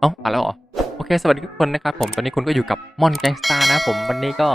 เอ้าอ่านแล้วเหรอ โอเค สวัสดีทุกคนนะครับ ผมตอนนี้คุณก็อยู่กับมอนแกงสตาร์นะผมวันนี้ก็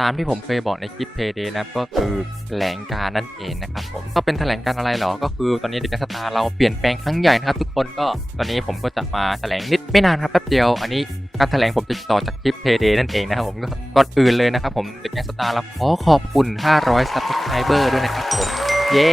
ตามที่ผมเคยบอกในคลิปเพย์เดย์นะก็คือแถลงการนั่นเองนะครับผมก็เป็นแถลงการอะไรเหรอ ก็คือตอนนี้เด็กสตาร์เราเปลี่ยนแปลงครั้งใหญ่นะครับทุกคนก็ตอนนี้ผมก็จะมาแถลงนิดไม่นานครับแป๊บเดียว อันนี้การแถลงผมจะต่อจากคลิปเพย์เดย์นั่นเองนะครับผมก็ก่อนอื่นเลยนะครับผมเด็กสตาร์เราขอขอบคุณ 500 subscriber ด้วยนะครับผมเย้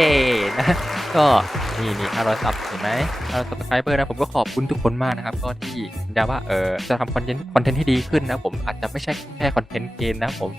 นะ ก็นี่นี่500ซับเห็นไหม500 subscriber นะผมก็ขอบคุณทุกคนมากนะครับ ก็ที่สัญญาว่าเออจะทำคอนเทนต์คอนเทนต์ที่ดีขึ้นนะผมอาจจะไม่ใช่แค่คอนเทนต์เกมนะผม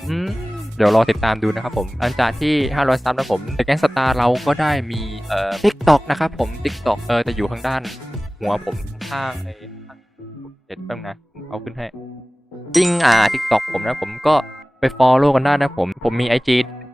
เดี๋ยวรอติดตามดูนะครับผมหลังจากที่ 500 ซับนะผมแต่แก๊งสตาร์เราก็ได้มีเอ่อ TikTok นะครับผม TikTok เออจะอยู่ข้างด้านหัวผมข้างไอ้ข้างเด็ดแป๊บนะเอาขึ้นให้จริงอ่า TikTok ผมนะผมก็ไป follow กันได้นะผม ผมมี IG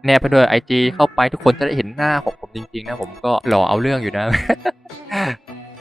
แนบไปด้วย IG เข้าไปทุกคนจะได้เห็นหน้าของ ผมจริงๆนะผมก็หล่อเอาเรื่องอยู่นะ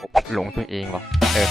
ผมหลงตัวเองว่ะเออ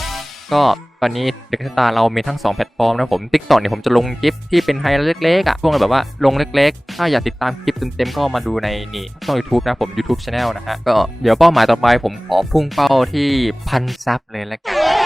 ก็ตอนนี้เด็กสตาร์เรามีทั้ง 2 แพลตฟอร์มนะผม TikTok เนี่ยผมจะลงคลิปที่เป็นไฮไลท์เล็กๆอะช่วงแบบว่าลงเล็กๆ ถ้าอยากติดตามคลิปเต็มๆ ก็มาดูในนี่ช่อง YouTube นะผม YouTube Channel นะฮะ ก็เดี๋ยวเป้าหมายต่อไปผมขอพุ่งเป้าที่พันซับเลยแล้วกัน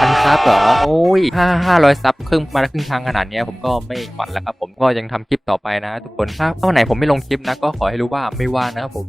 พันซับเหรอ โอ้ยห้าห้าร้อยซับครึ่งมาครึ่งทางขนาดนี้ผมก็ไม่หวั่นแล้วครับผมก็ยังทำคลิปต่อไปนะ ทุกคนถ้าถ้าวันไหนผมไม่ลงคลิปนะก็ขอให้รู้ว่าไม่ว่างนะครับผม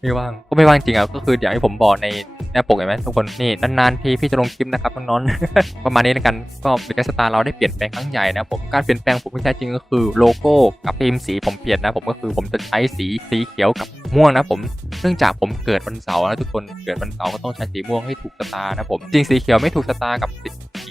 ไม่ว่างก็ไม่ว่างจริงอะก็คืออย่างที่ผมบอกใน หน้าปกเห็นไหมทุกคนนี่นานๆทีพี่จะลงคลิปนะครับน้องๆประมาณนี้แล้วกันก็เบกสตาร์เราได้เปลี่ยนแปลงครั้งใหญ่นะผมการเปลี่ยนแปลงผมที่แท้จริงก็คือโลโก้กับธีมสีผมเปลี่ยนนะผมก็คือผมจะใช้สีสีเขียวกับม่วงนะผมเนื่องจากผมเกิดวันเสาร์นะทุกคนเกิดวันเสาร์ก็ต้องใช้สีม่วงให้ถูกสตาร์นะผมจริงสีเขียวไม่ถูกสตาร์กับ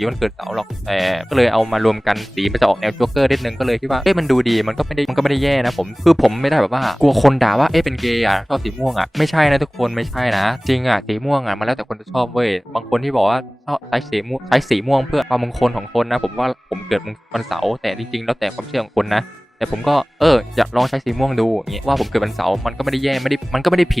สีมันเกิดเสาหรอกแต่ก็เลยเอามารวมกันสีมันจะออกแนวจ๊กเกอร์นิดนึงก็เลยคิดว่าเอ๊ะมันดูดีมันก็ไม่ได้มันก็ไม่ได้แย่นะผมคือผมไม่ได้แบบว่ากลัวคนด่าว่าเอ๊ะเป็นเกย์อะชอบสีม่วงอะไม่ใช่นะทุกคนไม่ใช่นะ จริงอะสีม่วงอะมันแล้วแต่คนจะชอบเว้ยบางคนที่บอกว่าชอบใช้สีม่วงใช้สีม่วงเพื่อความมงคลของคนนะ ผมว่าผมเกิดวันเสาร์แต่จริงๆแล้วแต่ความเชื่อของคนนะ แต่ผมก็เอออยากลองใช้สีม่วงดูอย่างเงี้ยว่าผมเกิดวันเสาร์มันก็ไม่ได้แย่ไม่ได้มันก็ไม่ได้ผิ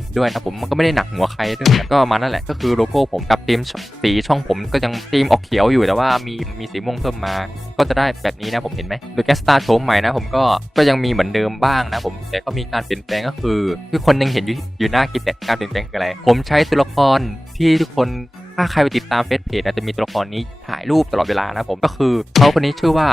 ดด้วยนะผมมันก็ไม่ได้หนักหัวใครด้วยก็มานั่นแหละก็คือโลโก้ผมกับธีมสีช่องผมก็ยังธีมออกเขียวอยู่แต่ว่ามีมีสีม่วงเพิ่มมา ก็จะได้แบบนี้นะผมเห็นไหมโดยแกสตาร์โฉมใหม่นะผมก็ก็ยังมีเหมือนเดิมบ้างนะผมแต่ก็มีการเปลี่ยนแปลงก็คือที่คนยังเห็นอยู่อยู่หน้าคลิปแต่การเปลี่ยนแปลงคืออะไร ผมใช้ตัวละครที่ทุกคนถ้าใครไปติดตามเฟซเพจจะมีตัวละครนี้ถ่ายรูปตลอดเวลานะผมก็คือเขาคนนี้ชื่อว่า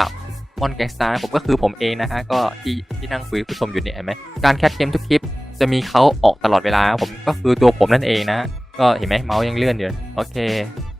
มอนแกงสตาร์ผมก็คือผมเองนะฮะก็ที่ที่นั่งคุยผู้ชมอยู่เนี่ยเห็นไหมการแคทเกมทุกคลิปจะมีเขาออกตลอดเวลาผมก็คือตัวผมนั่นเองนะก็เห็นไหมเมาส์ยังเลื่อนอยู่โอเค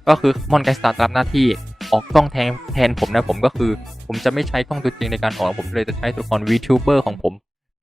ก็คือมอนแกงสตาร์รับหน้าที่ออกกล้องแทนแทนผมนะผมก็คือ ผมจะไม่ใช้กล้องตัวจริงในการออกผมเลยจะใช้ตัวละคร VTuber ของผม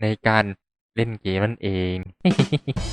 ในการเล่นเกมนั่นเอง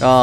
ก็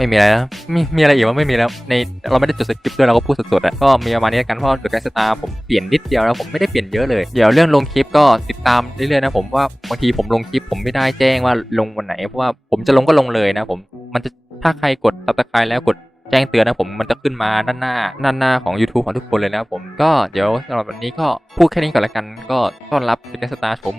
ไม่มีอะไรแล้วมีมีอะไรอีกว่าไม่มีแล้วในเราไม่ได้จดสคริปต์ด้วยเราก็พูดสดๆอะก็มีประมาณนี้กันเพราะเดอะแกสตาร์ผมเปลี่ยนนิดเดียวแล้วผมไม่ได้เปลี่ยนเยอะเลยเดี๋ยวเรื่องลงคลิปก็ติดตามเรื่อยๆนะผมว่าบางทีผมลงคลิปผมไม่ได้แจ้งว่าลงวันไหนเพราะว่าผมจะลงก็ลงเลยนะผมมันจะถ้าใครกดตับตะไคร้แล้วกด แจ้งเตือนนะผมมันจะขึ้นมาด้านหน้าด้านหน้าของ YouTube ของทุกคนเลยนะครับผมก็เดี๋ยวสำหรับวันนี้ก็พูดแค่นี้ก่อนละกัน ก็ต้อนรับเป็นสตาร์โฉมใ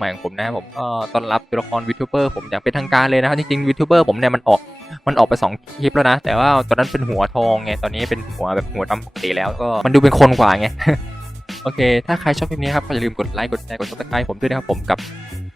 หม่ของผมนะครับผมก็ต้อนรับตัวละครวิทูเบอร์ผมอย่างเป็นทางการเลยนะครับจริงๆวิทูเบอร์ผมเนี่ยมันออกมันออกไปสองคลิปแล้วนะ แต่ว่าตอนนั้นเป็นหัวทองไงตอนนี้เป็นหัวแบบหัวดำปกติแล้วก็มันดูเป็นคนกว่าไงโอเค ถ้าใครชอบคลิปนี้ครับก็อย่าลืมกดไลค์ กดแชร์ กด subscribe ผมด้วยนะครับผมกับ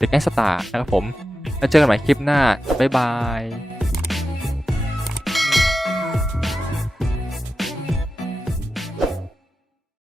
The Gang Star นะครับผม แล้วเจอกันใหม่คลิปหน้า บ๊ายบาย